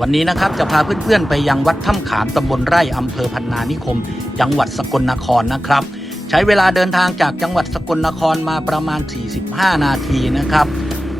วันนี้นะครับจะพาเพื่อนๆไปยังวัดถ้ำขามตำบลไร่อำเภอพันนานิคม จังหวัดสกลนครนะครับ ใช้เวลาเดินทางจากจังหวัดสกลนครมาประมาณ 45 นาทีนะครับ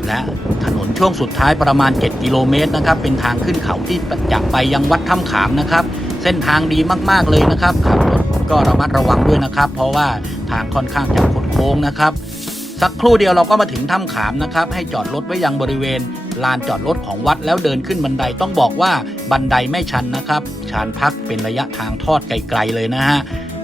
และถนนช่วงสุดท้ายประมาณ 7 กิโลเมตรนะครับ เป็นทางขึ้นเขาที่จะไปยังวัดถ้ำขามนะครับ เส้นทางดีมากๆเลยนะครับขับรถก็ระมัดระวังด้วยนะครับ เพราะว่าทางค่อนข้างจะคดโค้งนะครับ สักครู่เดียวเราก็มาถึงถ้ำขามนะครับ ให้จอดรถไว้ยังบริเวณ ลานจอดรถของวัดแล้วเดินขึ้นบันไดต้องบอกว่าบันไดไม่ชันนะครับชานพักเป็นระยะทางทอดไกลๆเลยนะฮะ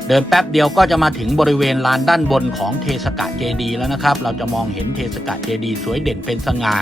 เดินแป๊บเดียวก็จะมาถึงบริเวณลานด้านบนของเทสกะเจดีแล้วนะครับ เราจะมองเห็นเทสกะเจดีสวยเด่นเป็นสง่า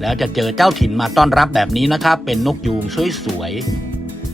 แล้วจะเจอเจ้าถิ่นมาต้อนรับแบบนี้นะครับ เป็นนกยูงสวย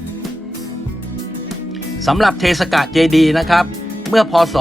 ๆสำหรับเทสกะเจดีนะครับ เมื่อพศ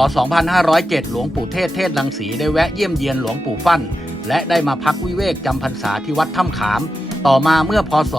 2507 หลวงปู่เทศเทศลังสีได้แวะเยี่ยมเยียนหลวงปู่ฟั่น และได้มาพักวิเวกจำพรรษาที่วัดถ้ำขาม ต่อมาเมื่อพศ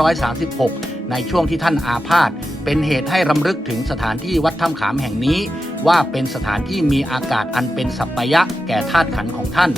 2536 ในช่วงที่ท่านอาพาธเป็นเหตุให้รำลึกถึงสถานที่วัดถ้ำขามแห่งนี้ ว่าเป็นสถานที่มีอากาศอันเป็นสัปยะแก่ธาตุขันธ์ของท่าน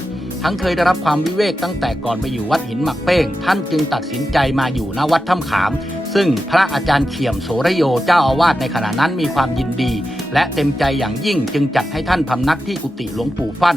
ทั้งเคยได้รับความวิเวกตั้งแต่ก่อนไปอยู่วัดหินหมักเป้ง ท่านจึงตัดสินใจมาอยู่ณวัดถ้ำขาม ซึ่งพระอาจารย์เขี่ยมโสระโยเจ้าอาวาสในขณะนั้นมีความยินดี และเต็มใจอย่างยิ่งจึงจัดให้ท่านพำนักที่กุฏิหลวงปู่ฟั่น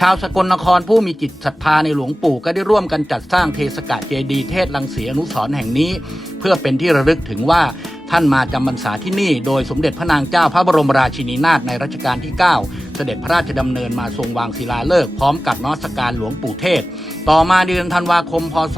ชาวสกลนครผู้มีจิตศรัทธาในหลวงปู่ก็ได้ร่วมกันจัดสร้างเทศกาเจดีย์เทศลังสีอนุสรณ์แห่งนี้ เพื่อเป็นที่ระลึกถึงว่า ท่านมาจำพรรษาที่นี่ โดยสมเด็จพระนางเจ้าพระบรมราชินีนาถในรัชกาลที่ 9 เสด็จพระราชดำเนินมาทรงวางศิลาฤกษ์พร้อมกับนมัสการหลวงปู่เทศ ต่อมาเดือนธันวาคม พศ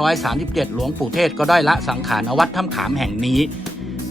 2537 หลวงปู่เทศก็ได้ละสังขารวัดถ้ำขามแห่งนี้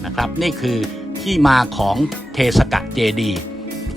นะครับนี่คือที่มาของเทศกะเจดี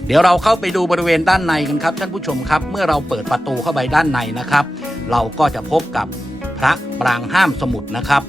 เดี๋ยวเราเข้าไปดูบริเวณด้านในกันครับท่านผู้ชมครับ เมื่อเราเปิดประตูเข้าไปด้านในนะครับ เราก็จะพบกับพระปรางห้ามสมุทรนะครับ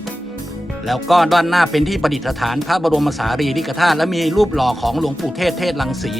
แล้วก็ด้านหน้าเป็นที่ประดิษฐานพระบรมสารีริกธาตุและมีรูปหล่อของหลวงปู่เทศเทศลังสี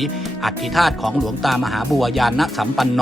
อัฐิธาตุของหลวงตามหาบัวยานสัมปันโน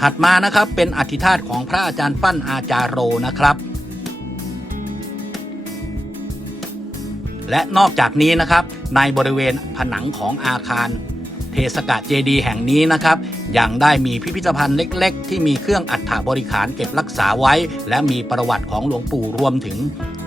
ถัดมานะครับเป็นอัฐิธาตุของพระอาจารย์ปั้นอาจารโรนะครับและนอกจากนี้นะครับในบริเวณผนังของอาคาร เทสกะเจดีแห่งนี้นะครับยังได้มีพิพิธภัณฑ์เล็ก ๆ ที่มีเครื่องอัฐบริขารเก็บรักษาไว้ และมีประวัติของหลวงปู่รวมถึง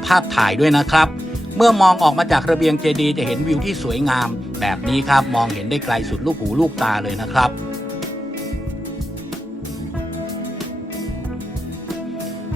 ภาพถ่ายด้วยนะครับ เมื่อมองออกมาจากระเบียงเจดีจะเห็นวิวที่สวยงาม แบบนี้ครับมองเห็นได้ไกลสุดลูกหูลูกตาเลยนะครับ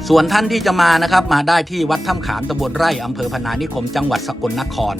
ส่วนท่านที่จะมานะครับมาได้ที่วัดถ้ำขามตำบลไร่อำเปอพนานิคม จังหวัดสกลนคร